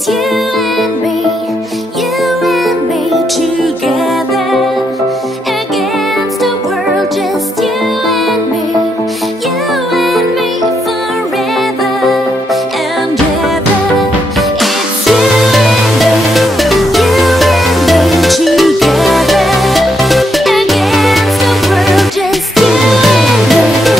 it's you.